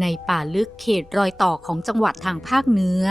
ในป่าลึกเขตรอยต่อของจังหวัดทางภาคเหนือ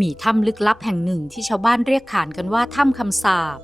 มีถ้ำลึกลับแห่งหนึ่งที่ชาวบ้านเรียกขานกันว่าถ้ำคำสาบ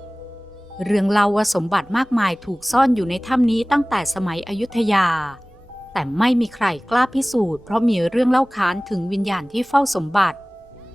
เรื่องเล่าว่าสมบัติมากมายถูกซ่อนอยู่ในถ้ำนี้ตั้งแต่สมัยอยุธยา แต่ไม่มีใครกล้าพิสูจน์เพราะมีเรื่องเล่าขานถึงวิญญาณที่เฝ้าสมบัติ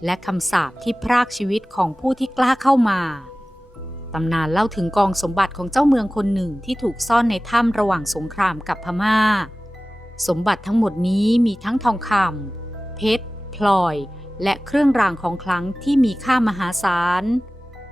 และคำสาปที่พรากชีวิตของผู้ที่กล้าเข้ามาตำนานเล่าถึงกองสมบัติของเจ้าเมืองคนหนึ่งที่ถูกซ่อนในถ้ำระหว่างสงครามกับพม่า สมบัติทั้งหมดนี้มีทั้งทองคำเพชร พลอย และเครื่องรางของขลังที่มีค่ามหาศาล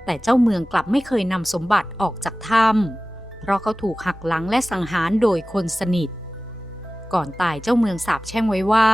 แต่เจ้าเมืองกลับไม่เคยนำสมบัติออกจากถ้ำเพราะเขาถูกหักหลังและสังหารโดยคนสนิท ก่อนตายเจ้าเมืองสาบแช่งไว้ว่า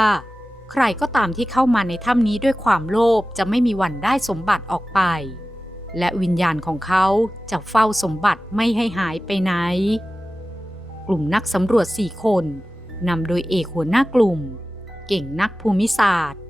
ใครก็ตามที่เข้ามาในถ้ำนี้ด้วยความโลภจะไม่มีวันได้สมบัติออกไป และวิญญาณของเขาจะเฝ้าสมบัติไม่ให้หายไปไหน กลุ่มนักสำรวจสี่คน นำโดยเอกหัวหน้ากลุ่ม เก่งนักภูมิศาสตร์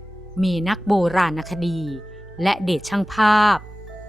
มีนักโบราณคดี และเดชช่างภาพ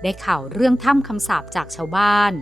ได้ข่าวเรื่องถ้ำคำสาปจากชาวบ้าน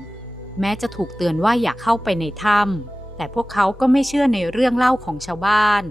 แม้จะถูกเตือนว่าอย่าเข้าไปในถ้ำแต่พวกเขาก็ไม่เชื่อในเรื่องเล่าของชาวบ้าน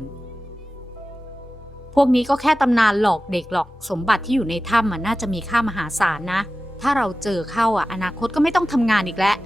พวกนี้ก็แค่ตำนานหลอกเด็กหรอกสมบัติที่อยู่ในถ้ำมันน่าจะมีค่ามหาศาลนะ ถ้าเราเจอเข้าอะอนาคตก็ไม่ต้องทำงานอีกแล้ว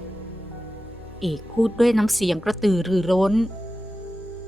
เอกพูดด้วยน้ำเสียงกระตือรือร้น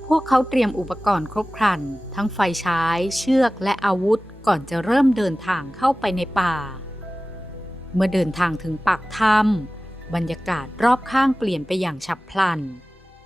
พวกเขาเตรียมอุปกรณ์ครบครัน ทั้งไฟฉาย เชือกและอาวุธก่อนจะเริ่มเดินทางเข้าไปในป่า เมื่อเดินทางถึงปากถ้ำบรรยากาศรอบข้างเปลี่ยนไปอย่างฉับพลัน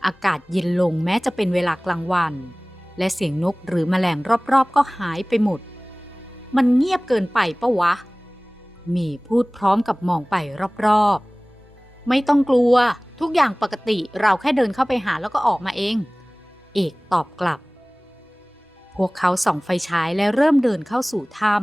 อากาศเย็นลงแม้จะเป็นเวลากลางวัน และเสียงนกหรือแมลงรอบๆ ก็หายไปหมด มันเงียบเกินไปปะวะ มีพูดพร้อมกับมองไปรอบๆ ไม่ต้องกลัว ทุกอย่างปกติเราแค่เดินเข้าไปหาแล้วก็ออกมาเอง เอกตอบกลับ พวกเขาส่องไฟฉายและเริ่มเดินเข้าสู่ถ้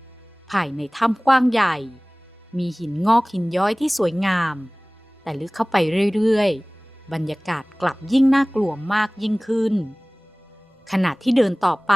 ำภายในถ้ำกว้างใหญ่ มีหินงอกหินย้อยที่สวยงาม แต่ลึกเข้าไปเรื่อยๆ บรรยากาศกลับยิ่งน่ากลัวมากยิ่งขึ้น ขณะที่เดินต่อไป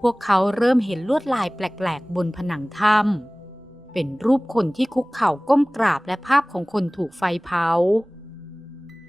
พวกเขาเริ่มเห็นลวดลายแปลกๆ บนผนังถ้ำเป็นรูปคนที่คุกเข่าก้มกราบและภาพของคนถูกไฟเผา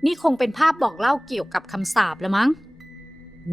นี่คงเป็นภาพบอกเล่าเกี่ยวกับคำสาปละมั้ง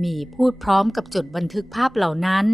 มีพูดพร้อมกับจดบันทึกภาพเหล่านั้น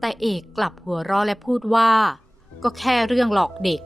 แต่เอกกลับหัวเราะและพูดว่า ก็แค่เรื่องหลอกเด็ก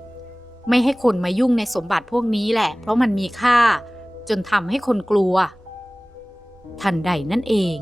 ไม่ให้คนมายุ่งในสมบัติพวกนี้แหละ เพราะมันมีค่า จนทำให้คนกลัว ทันใดนั่นเอง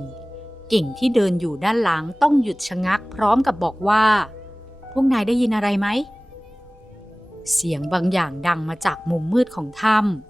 เก่งที่เดินอยู่ด้านหลังต้องหยุดชะงักพร้อมกับบอกว่า พวกนายได้ยินอะไรไหมเสียงบางอย่างดังมาจากมุมมืดของถ้ำ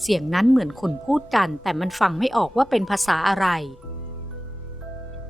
เสียงนั้นเหมือนคนพูดกันแต่มันฟังไม่ออกว่าเป็นภาษาอะไร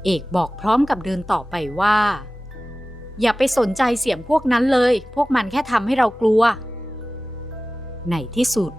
เอกบอกพร้อมกับเดินต่อไปว่า อย่าไปสนใจเสียงพวกนั้นเลย พวกมันแค่ทำให้เรากลัว ในที่สุด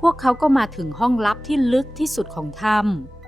พวกเขาก็มาถึงห้องลับที่ลึกที่สุดของถ้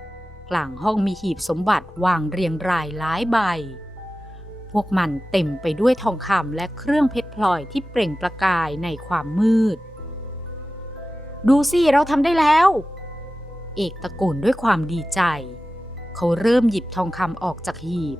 ำกลางห้องมีหีบสมบัติวางเรียงรายหลายใบ พวกมันเต็มไปด้วยทองคำและเครื่องเพชรพลอยที่เปล่งประกายในความมืด ดูสิเราทำได้แล้ว เอกตะโกนด้วยความดีใจ เขาเริ่มหยิบทองคำออกจากหีบ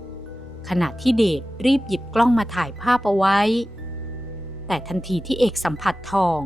ขณะที่เดชรีบหยิบกล้องมาถ่ายภาพเอาไว้ แต่ทันทีที่เอกสัมผัสทอง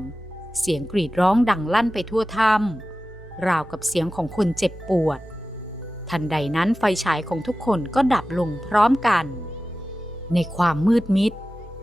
เสียงกรีดร้องดังลั่นไปทั่วถ้ำราวกับเสียงของคนเจ็บปวด ทันใดนั้นไฟฉายของทุกคนก็ดับลงพร้อมกัน ในความมืดมิด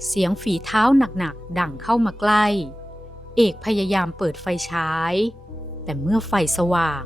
เสียงฝีเท้าหนักๆดังเข้ามาใกล้ เอกพยายามเปิดไฟฉาย แต่เมื่อไฟสว่าง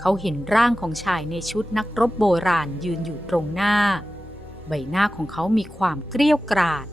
เขาเห็นร่างของชายในชุดนักรบโบราณยืนอยู่ตรงหน้า ใบหน้าของเขามีความเกรี้ยวกราด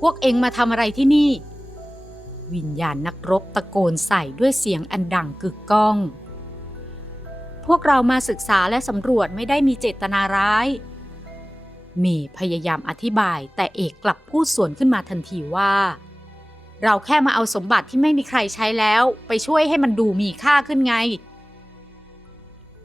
พวกเองมาทำอะไรที่นี่ วิญญาณนักรบตะโกนใส่ด้วยเสียงอันดังกึกก้อง พวกเรามาศึกษาและสำรวจไม่ได้มีเจตนาร้าย เมย์พยายามอธิบายแต่เอกกลับพูดสวนขึ้นมาทันทีว่า เราแค่มาเอาสมบัติที่ไม่มีใครใช้แล้ว ไปช่วยให้มันดูมีค่าขึ้นไง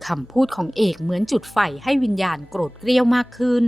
คำพูดของเอกเหมือนจุดไฟให้วิญญาณโกรธเกรี้ยวมากขึ้น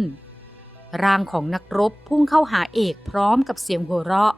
ร่างของนักรบพุ่งเข้าหาเอกพร้อมกับเสียงหัวเราะ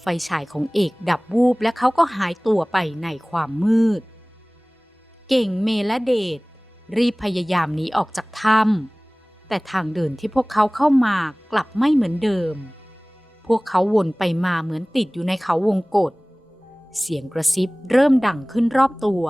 ไฟฉายของเอกดับวูบและเขาก็หายตัวไปในความมืด เก่งเมและเดชรีบพยายามหนีออกจากถ้ำแต่ทางเดินที่พวกเขาเข้ามากลับไม่เหมือนเดิม พวกเขาวนไปมาเหมือนติดอยู่ในเขาวงกฏเสียงกระซิบเริ่มดังขึ้นรอบตัว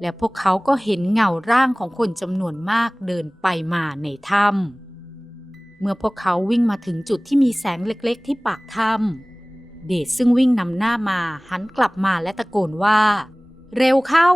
และพวกเขาก็เห็นเงาร่างของคนจำนวนมากเดินไปมาในถ้ำเมื่อพวกเขาวิ่งมาถึงจุดที่มีแสงเล็กๆ ที่ปากถ้ำเดชซึ่งวิ่งนำหน้ามาหันกลับมาและตะโกนว่า เร็วเข้า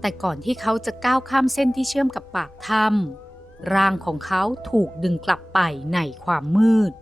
แต่ก่อนที่เขาจะก้าวข้ามเส้นที่เชื่อมกับปากถ้ำร่างของเขาถูกดึงกลับไปในความมืด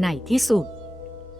ในที่สุด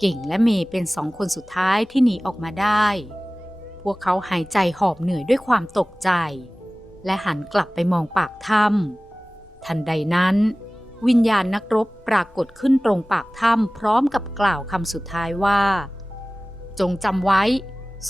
เก่งและเมย์เป็นสองคนสุดท้ายที่หนีออกมาได้ พวกเขาหายใจหอบเหนื่อยด้วยความตกใจ และหันกลับไปมองปากถ้ำทันใดนั้น วิญญาณนักรบปรากฏขึ้นตรงปากถ้ำพร้อมกับกล่าวคำสุดท้ายว่า จงจำไว้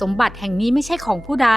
สมบัติแห่งนี้ไม่ใช่ของผู้ใด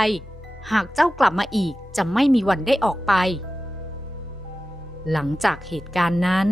หากเจ้ากลับมาอีกจะไม่มีวันได้ออกไป หลังจากเหตุการณ์นั้น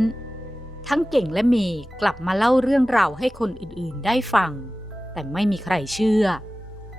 ทั้งเก่งและเมย์กลับมาเล่าเรื่องราวให้คนอื่นๆได้ฟัง แต่ไม่มีใครเชื่อ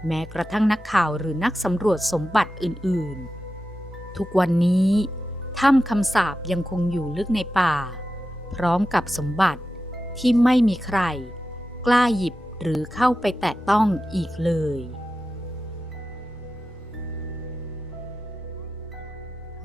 แม้กระทั่งนักข่าวหรือนักสำรวจสมบัติอื่นๆ ทุกวันนี้ถ้ำคำสาปยังคงอยู่ลึกในป่า พร้อมกับสมบัติที่ไม่มีใคร กล้าหยิบหรือเข้าไปแตะต้องอีกเลย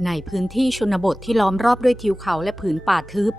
ในพื้นที่ชนบทที่ล้อมรอบด้วยทิวเขาและผืนป่าทึบ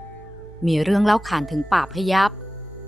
มีเรื่องเล่าขานถึงป่าพยับ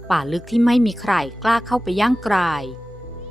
ป่าลึกที่ไม่มีใครกล้าเข้าไปย่างกราย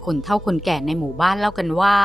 คนเฒ่าคนแก่ในหมู่บ้านเล่ากันว่า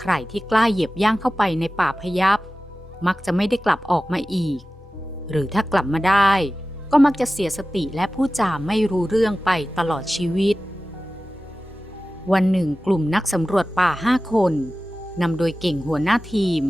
ใครที่กล้าเหยียบย่างเข้าไปในป่าพยับ มักจะไม่ได้กลับออกมาอีก หรือถ้ากลับมาได้ ก็มักจะเสียสติและพูดจาไม่รู้เรื่องไปตลอดชีวิต วันหนึ่งกลุ่มนักสำรวจป่าห้าคนนำโดยเก่งหัวหน้าทีม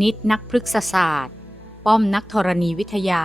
นิดนักพฤกษศาสตร์ ป้อมนักธรณีวิทยา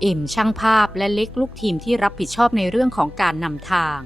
เอ็มช่างภาพและเล็กลูกทีมที่รับผิดชอบในเรื่องของการนำทาง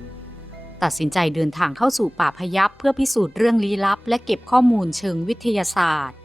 ตัดสินใจเดินทางเข้าสู่ป่าพยับเพื่อพิสูจน์เรื่องลี้ลับ และเก็บข้อมูลเชิงวิทยาศาสตร์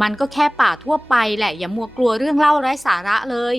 มันก็แค่ป่าทั่วไปแหละอย่ามัวกลัวเรื่องเล่าไร้สาระเลย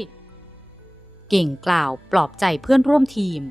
เก่งกล่าวปลอบใจเพื่อนร่วมทีม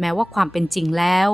แม้ว่าความเป็นจริงแล้ว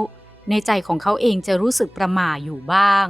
ในใจของเขาเองจะรู้สึกประหม่าอยู่บ้าง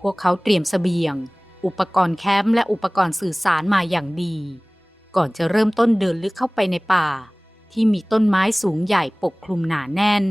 พวกเขาเตรียมเสบียง อุปกรณ์แคมป์และอุปกรณ์สื่อสารมาอย่างดี ก่อนจะเริ่มต้นเดินลึกเข้าไปในป่า ที่มีต้นไม้สูงใหญ่ปกคลุมหนาแน่น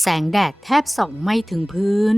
แสงแดดแทบส่องไม่ถึงพื้น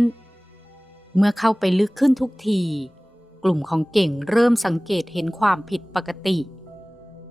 เมื่อเข้าไปลึกขึ้นทุกที กลุ่มของเก่งเริ่มสังเกตเห็นความผิดปกติ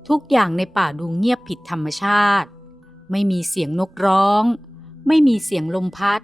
ทุกอย่างในป่าดูเงียบผิดธรรมชาติ ไม่มีเสียงนกร้อง ไม่มีเสียงลมพัด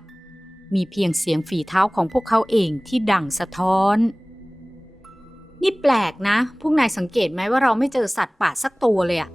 มีเพียงเสียงฝีเท้าของพวกเขาเองที่ดังสะท้อน นี่แปลกนะ พวกนายสังเกตไหมว่าเราไม่เจอสัตว์ป่าสักตัวเลยอะ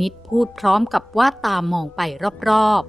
นิดพูดพร้อมกับว่าตามมองไปรอบ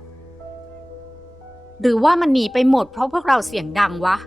ๆ หรือว่ามันหนีไปหมดเพราะพวกเราเสียงดังวะ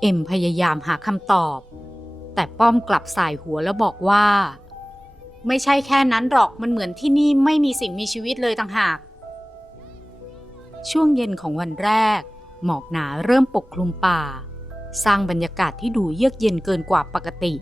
เอ็มพยายามหาคำตอบ แต่ป้อมกลับสายหัวแล้วบอกว่า ไม่ใช่แค่นั้นหรอกมันเหมือนที่นี่ไม่มีสิ่งมีชีวิตเลยต่างหาก ช่วงเย็นของวันแรก หมอกหนาเริ่มปกคลุมป่า สร้างบรรยากาศที่ดูเยือกเย็นเกินกว่าปกติ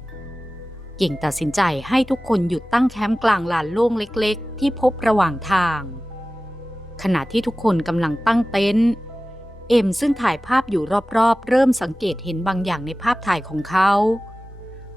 เก่งตัดสินใจให้ทุกคนหยุดตั้งแคมป์กลางลานโล่งเล็กๆ ที่พบระหว่างทาง ขณะที่ทุกคนกำลังตั้งเต็นท์เอ็มซึ่งถ่ายภาพอยู่รอบๆ เริ่มสังเกตเห็นบางอย่างในภาพถ่ายของเขา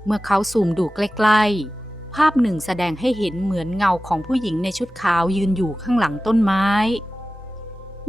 เมื่อเขาซูมดูใกล้ๆ ภาพหนึ่งแสดงให้เห็นเหมือนเงาของผู้หญิงในชุดขาวยืนอยู่ข้างหลังต้นไม้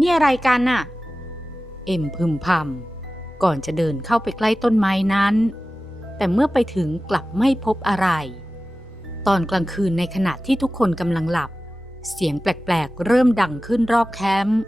นี่อะไรกันน่ะ เอ็มพึมพำ ก่อนจะเดินเข้าไปใกล้ต้นไม้นั้น แต่เมื่อไปถึงกลับไม่พบอะไร ตอนกลางคืนในขณะที่ทุกคนกำลังหลับ เสียงแปลกๆ เริ่มดังขึ้นรอบแคมป์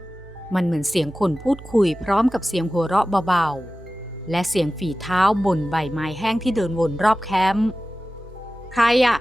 มันเหมือนเสียงคนพูดคุยพร้อมกับเสียงหัวเราะเบาๆ และเสียงฝีเท้าบนใบไม้แห้งที่เดินวนรอบแคมป์ใครอะ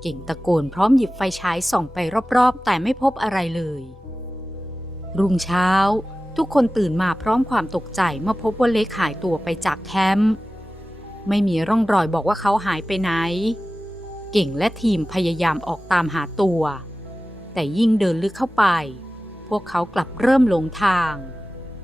เก่งตะโกนพร้อมหยิบไฟฉายส่องไปรอบๆ แต่ไม่พบอะไรเลย รุ่งเช้า ทุกคนตื่นมาพร้อมความตกใจเมื่อพบว่าเล็กหายตัวไปจากแคมป์ไม่มีร่องรอยบอกว่าเขาหายไปไหน เก่งและทีมพยายามออกตามหาตัว แต่ยิ่งเดินลึกเข้าไป พวกเขากลับเริ่มหลงทาง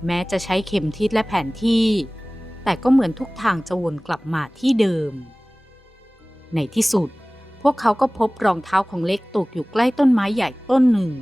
แม้จะใช้เข็มทิศและแผนที่ แต่ก็เหมือนทุกทางจะวนกลับมาที่เดิม ในที่สุด พวกเขาก็พบรองเท้าของเล็กตกอยู่ใกล้ต้นไม้ใหญ่ต้นหนึ่ง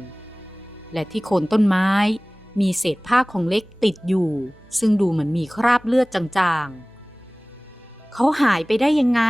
และที่โคนต้นไม้ มีเศษผ้าของเล็กติดอยู่ ซึ่งดูเหมือนมีคราบเลือดจางๆ เขาหายไปได้ยังไง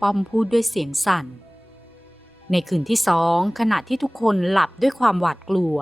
ป้อมพูดด้วยเสียงสั่น ในคืนที่สองขณะที่ทุกคนหลับด้วยความหวาดกลัว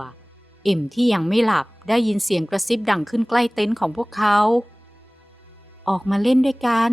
เอ็มที่ยังไม่หลับได้ยินเสียงกระซิบดังขึ้นใกล้เต็นท์ของพวกเขา ออกมาเล่นด้วยกัน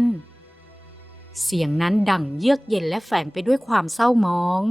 เสียงนั้นดังเยือกเย็นและแฝงไปด้วยความเศร้ามอง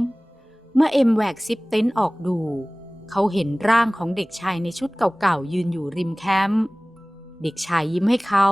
เมื่อเอ็มแหวกซิปเต็นท์ออกดู เขาเห็นร่างของเด็กชายในชุดเก่าๆยืนอยู่ริมแคมป์เด็กชายยิ้มให้เขา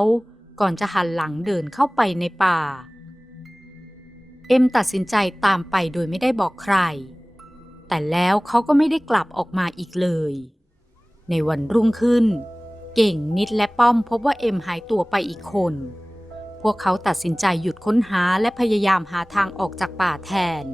ก่อนจะหันหลังเดินเข้าไปในป่า เอ็มตัดสินใจตามไปโดยไม่ได้บอกใคร แต่แล้วเขาก็ไม่ได้กลับออกมาอีกเลย ในวันรุ่งขึ้น เก่งนิดและป้อมพบว่าเอ็มหายตัวไปอีกคน พวกเขาตัดสินใจหยุดค้นหาและพยายามหาทางออกจากป่าแทน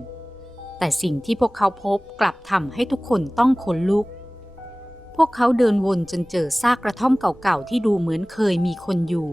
แต่สิ่งที่พวกเขาพบกลับทำให้ทุกคนต้องขนลุก พวกเขาเดินวนจนเจอซากกระท่อมเก่าๆที่ดูเหมือนเคยมีคนอยู่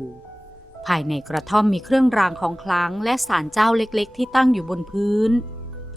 ภายในกระท่อมมีเครื่องรางของคลังและศาลเจ้าเล็กๆ ที่ตั้งอยู่บนพื้น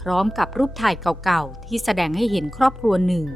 พร้อมกับรูปถ่ายเก่าๆที่แสดงให้เห็นครอบครัวหนึ่ง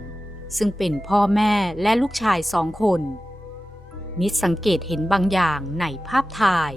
ซึ่งเป็นพ่อแม่และลูกชายสองคน นิดสังเกตเห็นบางอย่างในภาพถ่าย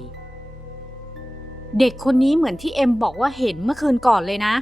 เด็กคนนี้เหมือนที่เอ็มบอกว่าเห็นเมื่อคืนก่อนเลยนะ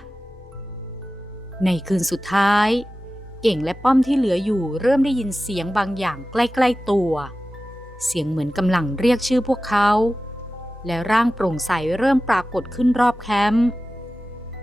ในคืนสุดท้าย เก่งและป้อมที่เหลืออยู่เริ่มได้ยินเสียงบางอย่างใกล้ ๆ ตัว เสียงเหมือนกำลังเรียกชื่อพวกเขา และร่างโปร่งใสเริ่มปรากฏขึ้นรอบแคมป์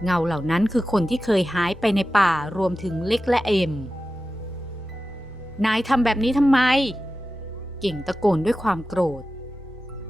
เงาเหล่านั้นคือคนที่เคยหายไปในป่ารวมถึงเล็กและเอ็ม นายทำแบบนี้ทำไม เก่งตะโกนด้วยความโกรธ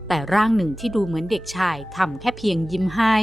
แต่ร่างหนึ่งที่ดูเหมือนเด็กชายทำแค่เพียงยิ้มให้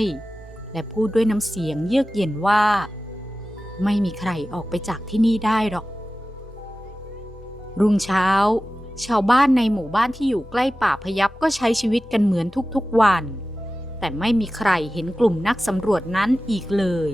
และพูดด้วยน้ำเสียงเยือกเย็นว่า ไม่มีใครออกไปจากที่นี่ได้หรอก รุ่งเช้า ชาวบ้านในหมู่บ้านที่อยู่ใกล้ป่าพยับก็ใช้ชีวิตกันเหมือนทุกๆวัน แต่ไม่มีใครเห็นกลุ่มนักสำรวจนั้นอีกเลย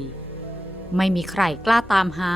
ไม่มีใครกล้าตามหา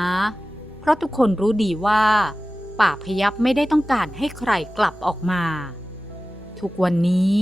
เพราะทุกคนรู้ดีว่า ป่าพยับไม่ได้ต้องการให้ใครกลับออกมา ทุกวันนี้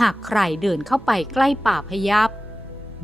หากใครเดินเข้าไปใกล้ป่าพยับ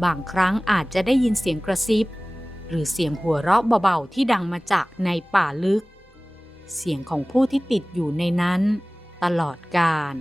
บางครั้งอาจจะได้ยินเสียงกระซิบ หรือเสียงหัวเราะเบาๆที่ดังมาจากในป่าลึก เสียงของผู้ที่ติดอยู่ในนั้น ตลอดกาล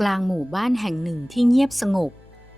กลางหมู่บ้านแห่งหนึ่งที่เงียบสงบ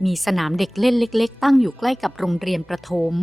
มีสนามเด็กเล่นเล็ก ๆ ตั้งอยู่ใกล้กับโรงเรียนประถม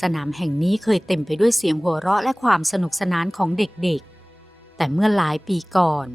สนามแห่งนี้เคยเต็มไปด้วยเสียงหัวเราะและความสนุกสนานของเด็กๆ แต่เมื่อหลายปีก่อน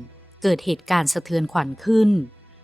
เกิดเหตุการณ์สะเทือนขวัญขึ้น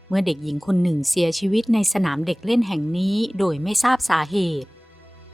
เมื่อเด็กหญิงคนหนึ่งเสียชีวิตในสนามเด็กเล่นแห่งนี้โดยไม่ทราบสาเหตุ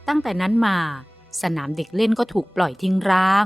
ตั้งแต่นั้นมา สนามเด็กเล่นก็ถูกปล่อยทิ้งร้าง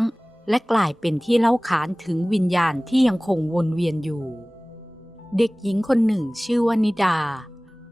และกลายเป็นที่เล่าขานถึงวิญญาณที่ยังคงวนเวียนอยู่ เด็กหญิงคนหนึ่งชื่อว่านิดา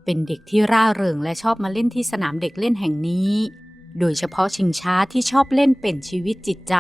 เป็นเด็กที่ร่าเริงและชอบมาเล่นที่สนามเด็กเล่นแห่งนี้ โดยเฉพาะชิงช้าที่ชอบเล่นเป็นชีวิตจิตใจ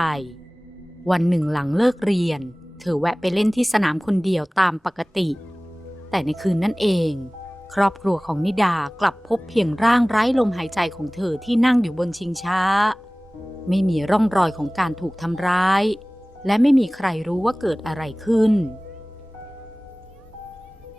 วันหนึ่งหลังเลิกเรียน เธอแวะไปเล่นที่สนามคนเดียวตามปกติ แต่ในคืนนั้นเอง ครอบครัวของนิดากลับพบเพียงร่างไร้ลมหายใจของเธอที่นั่งอยู่บนชิงช้า ไม่มีร่องรอยของการถูกทำร้าย และไม่มีใครรู้ว่าเกิดอะไรขึ้น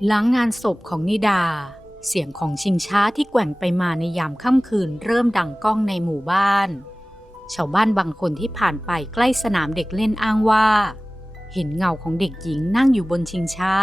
หลังงานศพของนิดา เสียงของชิงช้าที่แกว่งไปมาในยามค่ำคืนเริ่มดังก้องในหมู่บ้าน ชาวบ้านบางคนที่ผ่านไปใกล้สนามเด็กเล่นอ้างว่า เห็นเงาของเด็กหญิงนั่งอยู่บนชิงช้า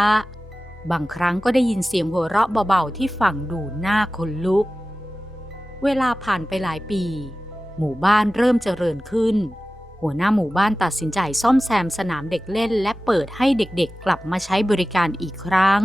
บางครั้งก็ได้ยินเสียงหัวเราะเบาๆที่ฝั่งดูหน้าคนลุก เวลาผ่านไปหลายปี หมู่บ้านเริ่มเจริญขึ้น หัวหน้าหมู่บ้านตัดสินใจซ่อมแซมสนามเด็กเล่น และเปิดให้เด็กๆ กลับมาใช้บริการอีกครั้ง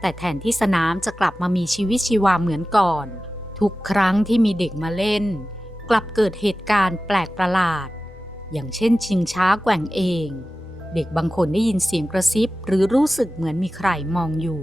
แต่แทนที่สนามจะกลับมามีชีวิตชีวาเหมือนก่อน ทุกครั้งที่มีเด็กมาเล่น กลับเกิดเหตุการณ์แปลกประหลาด อย่างเช่นชิงช้าแกว่งเอง ด็กบางคนได้ยินเสียงกระซิบ หรือรู้สึกเหมือนมีใครมองอยู่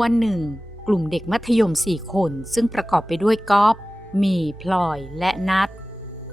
วันหนึ่ง กลุ่มเด็กมัธยมสี่คนซึ่งประกอบไปด้วยก๊อฟมีพลอยและนัด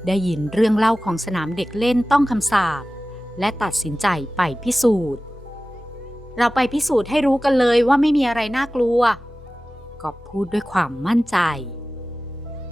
ได้ยินเรื่องเล่าของสนามเด็กเล่นต้องคำสาปและตัดสินใจไปพิสูจน์ เราไปพิสูจน์ให้รู้กันเลยว่าไม่มีอะไรน่ากลัวก๊อฟพูดด้วยความมั่นใจ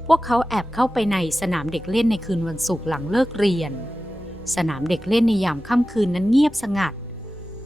พวกเขาแอบเข้าไปในสนามเด็กเล่นในคืนวันศุกร์หลังเลิกเรียน สนามเด็กเล่นในยามค่ำคืนนั้นเงียบสงัด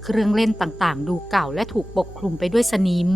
เครื่องเล่นต่างๆ ดูเก่าและถูกปกคลุมไปด้วยสนิม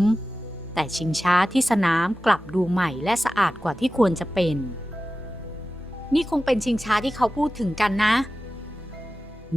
แต่ชิงช้าที่สนามกลับดูใหม่และสะอาดกว่าที่ควรจะเป็น นี่คงเป็นชิงช้าที่เขาพูดถึงกันนะ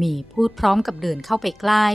มีพูดพร้อมกับเดินเข้าไปใกล้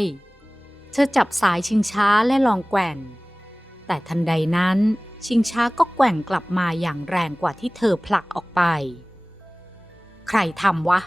เธอจับสายชิงช้าและลองแกว่ง แต่ทันใดนั้นชิงช้าก็แกว่งกลับมาอย่างแรงกว่าที่เธอผลักออกไป ใครทำวะ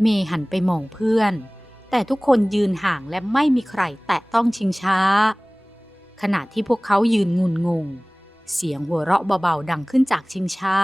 เมย์หันไปมองเพื่อน แต่ทุกคนยืนห่างและไม่มีใครแตะต้องชิงช้า ขณะที่พวกเขายืนงุนงง เสียงหัวเราะเบาๆดังขึ้นจากชิงช้า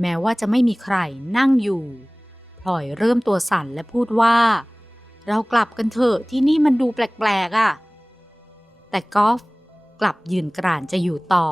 แม้ว่าจะไม่มีใครนั่งอยู่พลอยเริ่มตัวสั่นและพูดว่า เรากลับกันเถอะที่นี่มันดูแปลกๆอะ่ะ แต่กอล์ฟกลับยืนกรานจะอยู่ต่อ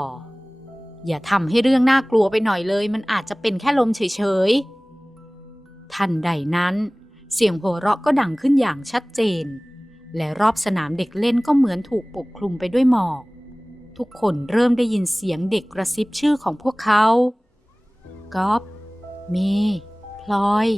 อย่าทำให้เรื่องน่ากลัวไปหน่อยเลย มันอาจจะเป็นแค่ลมเฉยๆ ทันใดนั้น เสียงโหัวเราะก็ดังขึ้นอย่างชัดเจน และรอบสนามเด็กเล่นก็เหมือนถูกปกคลุมไปด้วยหมอก ทุกคนเริ่มได้ยินเสียงเด็กกระซิบชื่อของพวกเขาก๊อฟเมย์พลอย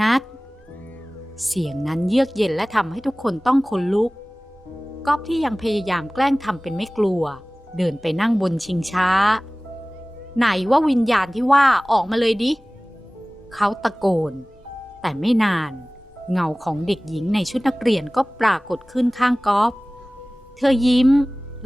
นัด เสียงนั้นเยือกเย็นและทำให้ทุกคนต้องขนลุกก๊อฟที่ยังพยายามแกล้งทำเป็นไม่กลัว เดินไปนั่งบนชิงช้า ไหนว่าวิญญาณที่ว่าออกมาเลยดิ เขาตะโกน แต่ไม่นาน เงาของเด็กหญิงในชุดนักเรียนก็ปรากฏขึ้นข้างก๊อฟเธอยิ้ม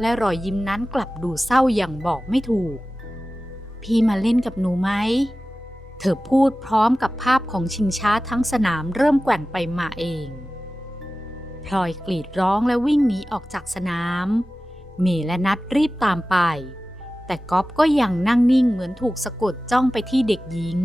และรอยยิ้มนั้นกลับดูเศร้าอย่างบอกไม่ถูก พี่มาเล่นกับหนูไหม เธอพูดพร้อมกับภาพของชิงช้าทั้งสนามเริ่มแกว่งไปมาเอง พลอยกรีดร้องและวิ่งหนีออกจากสนาม เมย์และนัดรีบตามไป แต่ก๊อฟก็ยังนั่งนิ่งเหมือนถูกสะกดจ้องไปที่เด็กหญิง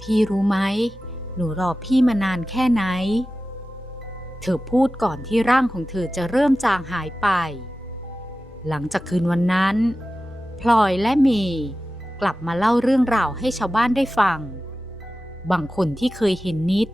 พี่รู้ไหม หนูรอพี่มานานแค่ไหน เธอพูดก่อนที่ร่างของเธอจะเริ่มจางหายไป หลังจากคืนวันนั้น พลอยและเมย์กลับมาเล่าเรื่องราวให้ชาวบ้านได้ฟัง บางคนที่เคยเห็นนิด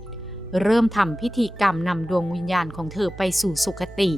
เริ่มทำพิธีกรรมนำดวงวิญญาณของเธอไปสู่สุคติ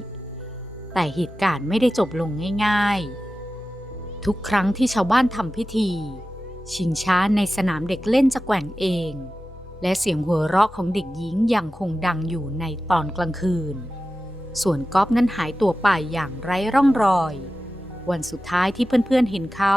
แต่เหตุการณ์ไม่ได้จบลงง่าย ๆ ทุกครั้งที่ชาวบ้านทำพิธี ชิงช้าในสนามเด็กเล่นจะแกว่งเอง และเสียงหัวเราะของเด็กหญิงยังคงดังอยู่ในตอนกลางคืน ส่วนก๊อฟนั้นหายตัวไปอย่างไร้ร่องรอย วันสุดท้ายที่เพื่อนๆเห็นเขา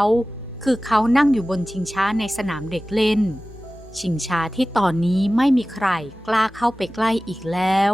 คือเขานั่งอยู่บนชิงช้าในสนามเด็กเล่น ชิงช้าที่ตอนนี้ไม่มีใครกล้าเข้าไปใกล้อีกแล้ว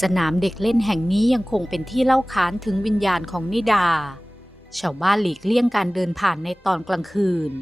สนามเด็กเล่นแห่งนี้ยังคงเป็นที่เล่าขานถึงวิญญาณของนิดา ชาวบ้านหลีกเลี่ยงการเดินผ่านในตอนกลางคืน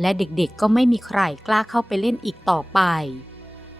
และเด็กๆก็ไม่มีใครกล้าเข้าไปเล่นอีกต่อไป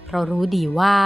เพราะรู้ดีว่า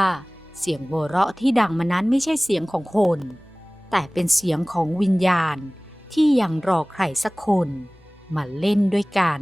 เสียงโวเราะที่ดังมานั้นไม่ใช่เสียงของคน แต่เป็นเสียงของวิญญาณที่ยังรอใครสักคนมาเล่นด้วยกัน